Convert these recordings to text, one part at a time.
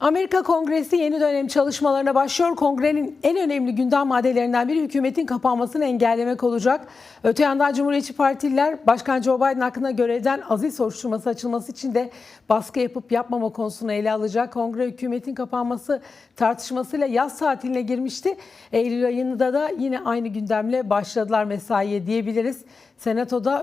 Amerika Kongresi yeni dönem çalışmalarına başlıyor. Kongrenin en önemli gündem maddelerinden biri hükümetin kapanmasını engellemek olacak. Öte yandan Cumhuriyetçi Partililer Başkan Joe Biden hakkında görevden aziz soruşturması açılması için de baskı yapıp yapmama konusunu ele alacak. Kongre hükümetin kapanması tartışmasıyla yaz tatiline girmişti. Eylül ayında da yine aynı gündemle başladılar mesaiye diyebiliriz. Senatoda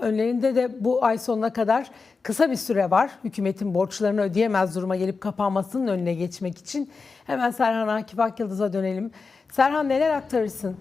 önlerinde de bu ay sonuna kadar kısa bir süre var. Hükümetin borçlarını ödeyemez duruma gelip kapanmasının önüne geçmek için. Hemen Serhan Akif Akyıldız'a dönelim. Serhan neler aktarırsın?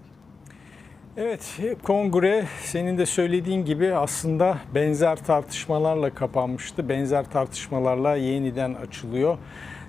Evet, kongre senin de söylediğin gibi aslında benzer tartışmalarla kapanmıştı. Benzer tartışmalarla yeniden açılıyor.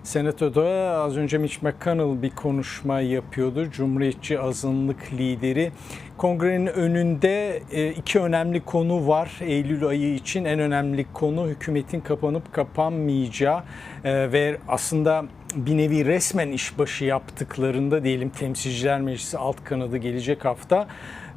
Senatoda az önce Mitch McConnell bir konuşma yapıyordu. Cumhuriyetçi azınlık lideri. Kongrenin önünde e, iki önemli konu var. Eylül ayı için en önemli konu hükümetin kapanıp kapanmayacağı E, ve aslında bir nevi resmen işbaşı yaptıklarında diyelim Temsilciler Meclisi alt kanadı gelecek hafta.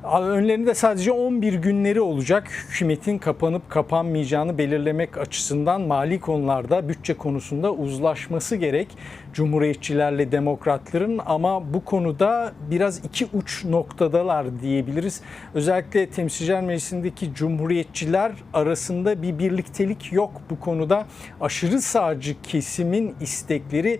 Önlerinde sadece 11 günleri olacak hükümetin kapanıp kapanmayacağını belirlemek açısından mali konularda bütçe konusunda uzlaşması gerek. Cumhuriyetçilerle demokratların ama bu konuda biraz iki uç noktadalar diyebiliriz. Özellikle Temsilciler Meclisi'ndeki cumhuriyetçiler arasında bir birliktelik yok bu konuda. Aşırı sağcı kesimin istekleri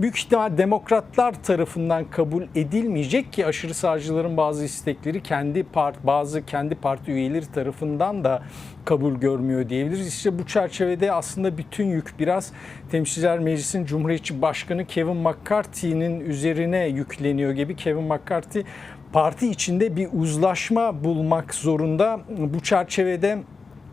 büyük ihtimal demokratlar tarafından kabul edilmeyecek ki aşırı sağcıların bazı istekleri kendi part bazı kendi parti üyeleri tarafından da kabul görmüyor diyebiliriz. İşte bu çerçevede aslında bütün yük biraz Temsilciler Meclisi'nin Cumhuriyetçi Başkanı Kevin McCarthy'nin üzerine yükleniyor gibi. Kevin McCarthy parti içinde bir uzlaşma bulmak zorunda. Bu çerçevede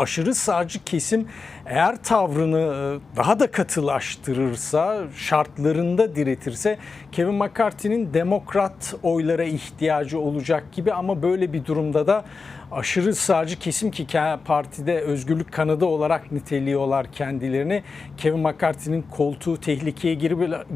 aşırı sağcı kesim eğer tavrını daha da katılaştırırsa, şartlarında diretirse Kevin McCarthy'nin demokrat oylara ihtiyacı olacak gibi ama böyle bir durumda da aşırı sağcı kesim ki partide özgürlük kanadı olarak niteliyorlar kendilerini. Kevin McCarthy'nin koltuğu tehlikeye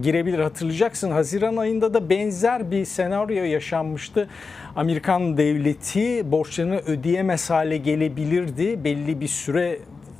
girebilir. Hatırlayacaksın Haziran ayında da benzer bir senaryo yaşanmıştı. Amerikan devleti borçlarını ödeyemez hale gelebilirdi. Belli bir süre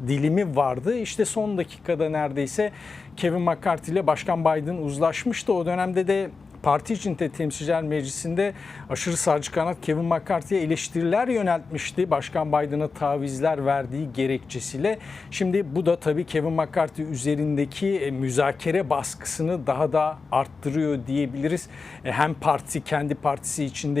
dilimi vardı. İşte son dakikada neredeyse Kevin McCarthy ile Başkan Biden uzlaşmıştı. O dönemde de parti içinde Temsilciler Meclisi'nde aşırı sağcı kanat Kevin McCarthy'ye eleştiriler yöneltmişti. Başkan Biden'a tavizler verdiği gerekçesiyle. Şimdi bu da tabii Kevin McCarthy üzerindeki müzakere baskısını daha da arttırıyor diyebiliriz. Hem parti kendi partisi içinde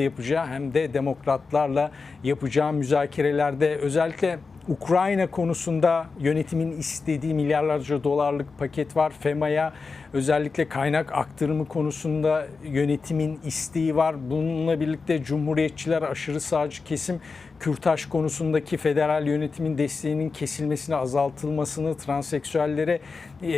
yapacağı hem de demokratlarla yapacağı müzakerelerde özellikle Ukrayna konusunda yönetimin istediği milyarlarca dolarlık paket var. FEMA'ya özellikle kaynak aktarımı konusunda yönetimin isteği var. Bununla birlikte Cumhuriyetçiler aşırı sağcı kesim Kürtaj konusundaki federal yönetimin desteğinin kesilmesini, azaltılmasını, transseksüellere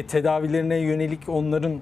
tedavilerine yönelik onların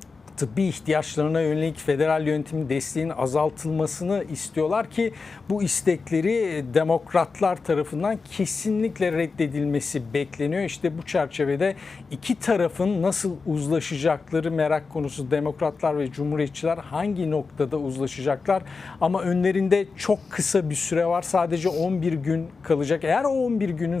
tıbbi ihtiyaçlarına yönelik federal yönetimin desteğinin azaltılmasını istiyorlar ki bu istekleri demokratlar tarafından kesinlikle reddedilmesi bekleniyor. İşte bu çerçevede iki tarafın nasıl uzlaşacakları merak konusu demokratlar ve cumhuriyetçiler hangi noktada uzlaşacaklar ama önlerinde çok kısa bir süre var. Sadece 11 gün kalacak. Eğer o 11 günün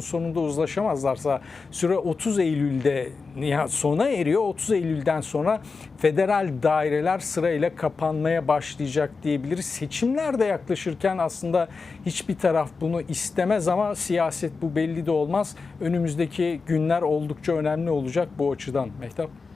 sonunda uzlaşamazlarsa süre 30 Eylül'de sona eriyor. 30 Eylül'den sonra federal daireler sırayla kapanmaya başlayacak diyebiliriz. Seçimler de yaklaşırken aslında hiçbir taraf bunu istemez ama siyaset bu belli de olmaz. Önümüzdeki günler oldukça önemli olacak bu açıdan Mehtap.